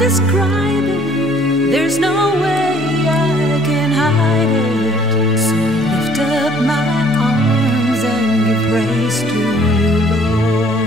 describe it. There's no way I can hide it. So lift up my arms and give praise to you, Lord.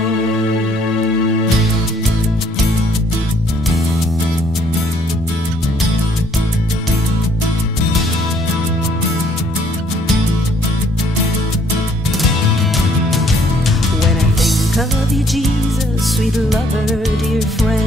When I think of you, Jesus, sweet lover, dear friend.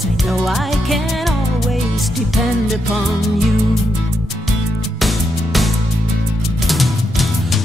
Fountains, I know I can always depend upon you.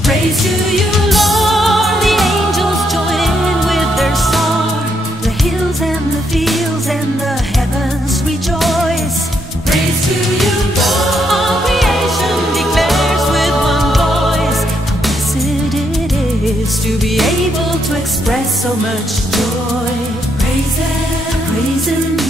Praise to you, Lord. The angels join in with their song. The hills and the fields and the heavens rejoice. Praise to you, Lord. All creation declares with one voice how blessed it is to be able to express so much joy. Praise Him, praising you,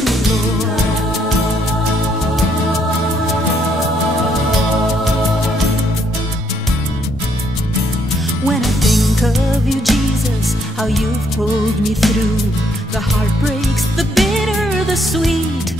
of you, Jesus, how you've pulled me through the heartbreaks, the bitter, the sweet,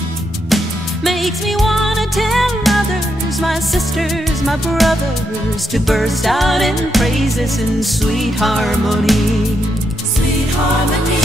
makes me wanna tell others, my sisters, my brothers, to burst out in praises in sweet harmony. Sweet harmony.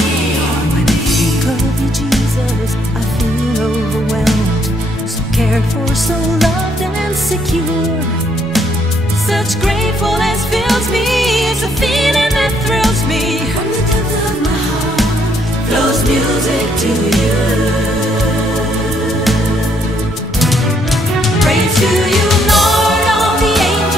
Think of you, Jesus, I feel overwhelmed, so cared for, so loved and secure. Such gratefulness fills me.